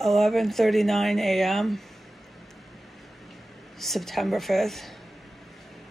11:39 a.m. September 5th.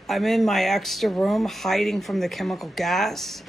I'm in my extra room hiding from the chemical gas.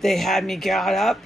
They had me got up.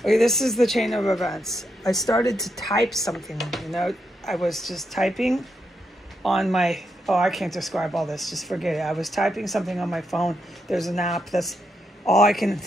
Okay, this is the chain of events. I started to type something, you know, I was just typing on my oh, I can't describe all this. Just forget it. I was typing something on my phone. There's an app that's all I can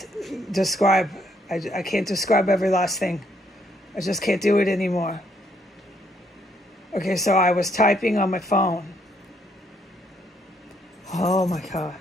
describe. I, I can't describe every last thing. I just can't do it anymore. Okay, so I was typing on my phone. Oh my god.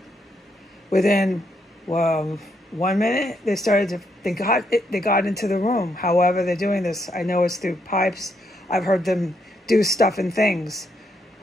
Within well, one minute they started to they got they got into the room. However, they're doing this. I know it's through pipes. I've heard them do stuff and things.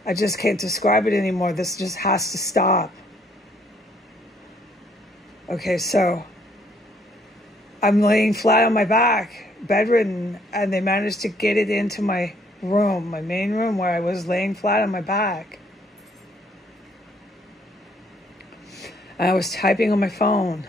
I just can't describe it anymore. This just has to stop. Okay, so I'm laying flat on my back, bedridden, and they managed to get it into my room, my main room where I was laying flat on my back. And I was typing on my phone.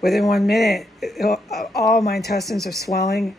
Within one minute, all my intestines are swelling.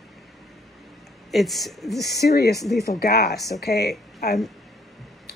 It's serious lethal gas, okay? I'm,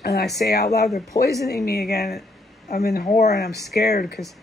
and I say out loud, they're poisoning me again. I'm in horror and I'm scared because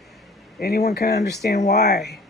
anyone can understand why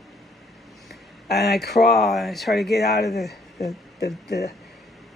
and I crawl and I try to get out of the the the, the,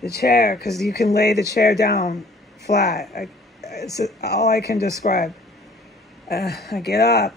the chair because you can lay the chair down flat. I, it's all I can describe. Uh, I get up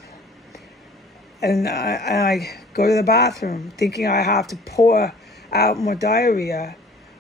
and I, and I go to the bathroom thinking I have to pour out more diarrhea.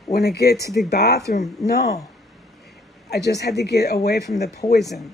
When I get to the bathroom, no. I just had to get away from the poison.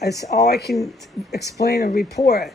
That's all I can explain or report.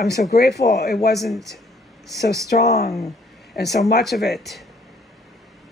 I'm so grateful it wasn't so strong and so much of it.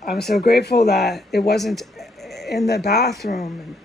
I'm so grateful that it wasn't in the bathroom and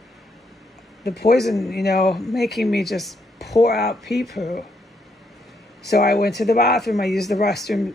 the poison, you know, making me just pour out pee poo. So I went to the bathroom. I used the restroom.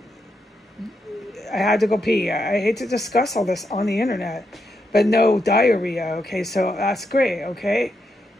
I had to go pee. I hate to discuss all this on the internet, but no diarrhea. Okay, so that's great. Okay,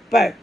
but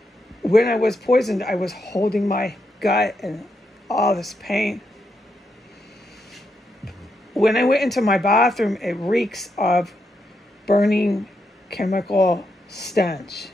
when I was poisoned, I was holding my gut and all this pain. When I went into my bathroom, it reeks of burning chemical stench.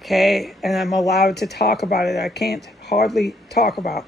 Okay, and I'm allowed to talk about it. I can't hardly talk about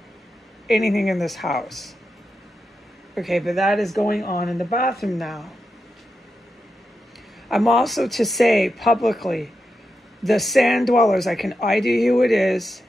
anything in this house. Okay, but that is going on in the bathroom now. I'm also to say publicly the sand dwellers, I can ID who it is,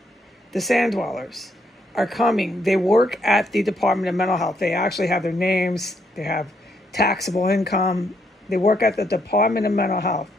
the sand dwellers are coming. They work at the Department of Mental Health. They actually have their names, they have taxable income. They work at the Department of Mental Health.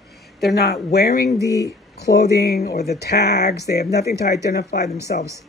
They're not wearing the clothing or the tags. They have nothing to identify themselves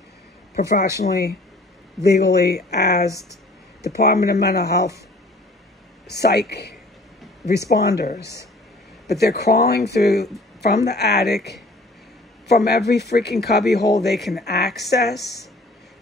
professionally, legally as Department of Mental Health psych responders. But they're crawling through from the attic, from every freaking cubby hole they can access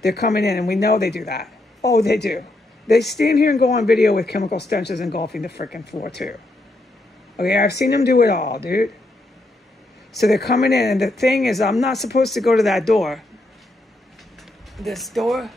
they're coming in, and we know they do that. Oh, they do. They stand here and go on video with chemical stenches engulfing the freaking floor, too. Okay, I've seen them do it all, dude. So they're coming in, and the thing is, I'm not supposed to go to that door. This door.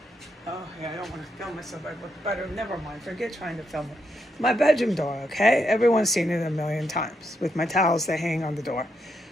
Oh, yeah, I don't want to film myself. I look better. Never mind. Forget trying to film it. My bedroom door, okay? Everyone's seen it a million times with my towels that hang on the door.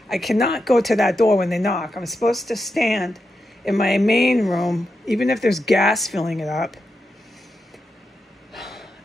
I cannot go to that door when they knock. I'm supposed to stand in my main room, even if there's gas filling it up,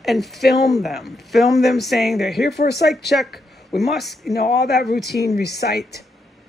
and film them. Film them saying they're here for a psych check. We must, you know, all that routine recite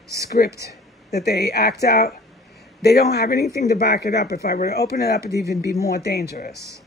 script that they act out. They don't have anything to back it up. If I were to open it up, it'd even be more dangerous.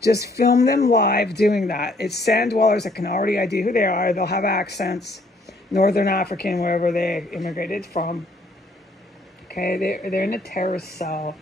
Just film them live doing that. It's sand dwellers that can already ID who they are. They'll have accents, Northern African, wherever they immigrated from. Okay, they're, they're in a terrorist cell.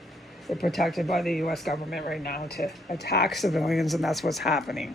They're protected by the U.S. government right now to attack civilians, and that's what's happening.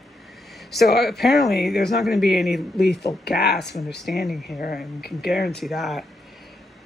So apparently, there's not going to be any lethal gas when they're standing here, and can guarantee that.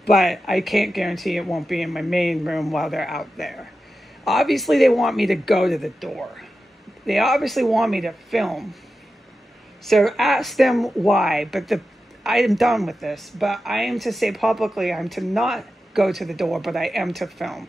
But I can't guarantee it won't be in my main room while they're out there. Obviously, they want me to go to the door. They obviously want me to film. So ask them why. But the I am done with this. But I am to say publicly, I'm to not go to the door, but I am to film.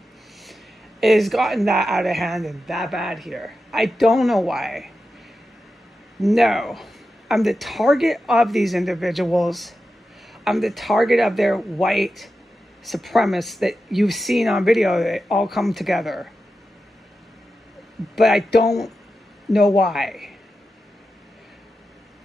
it has gotten that out of hand and that bad here. I don't know why. No, I'm the target of these individuals. I'm the target of their white supremacists that you've seen on video. They all come together. But I don't know why.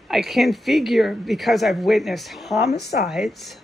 I can figure because I've witnessed homicides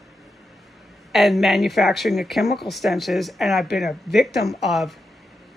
and manufacturing of chemical stenches, and I've been a victim of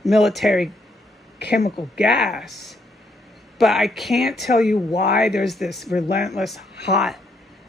military chemical gas. But I can't tell you why there's this relentless, hot,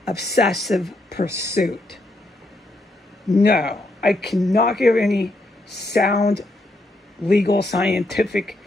obsessive pursuit. No, I cannot give any sound, legal, scientific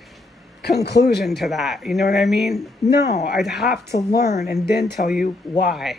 conclusion to that. You know what I mean? No, I'd have to learn and then tell you why.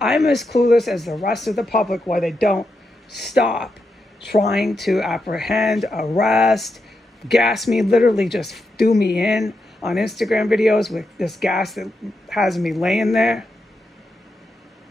I'm as clueless as the rest of the public why they don't stop trying to apprehend, arrest, gas me, literally just do me in on Instagram videos with this gas that has me laying there,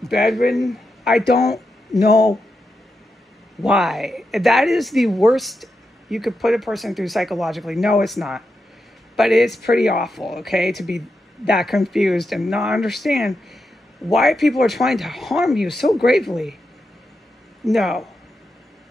bedridden. I don't know why. That is the worst you could put a person through psychologically. No, it's not. But it's pretty awful, okay, to be that confused and not understand why people are trying to harm you so gravely. No,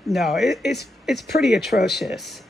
no, it, it's it's pretty atrocious.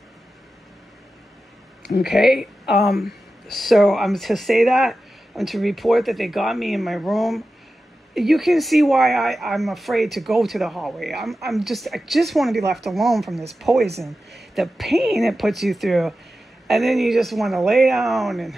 Okay, um, so I'm to say that and to report that they got me in my room. You can see why I, I'm afraid to go to the hallway. I'm I'm just I just want to be left alone from this poison, the pain it puts you through, and then you just want to lay down and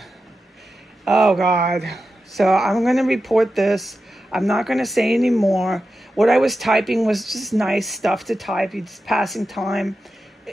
oh God. So I'm gonna report this. I'm not gonna say anymore. What I was typing was just nice stuff to type. It's passing time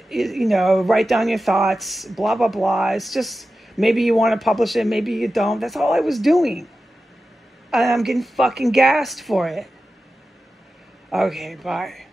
you know, write down your thoughts, blah, blah, blah. It's just maybe you want to publish it, maybe you don't. That's all I was doing. And I'm getting fucking gassed for it. Okay, bye.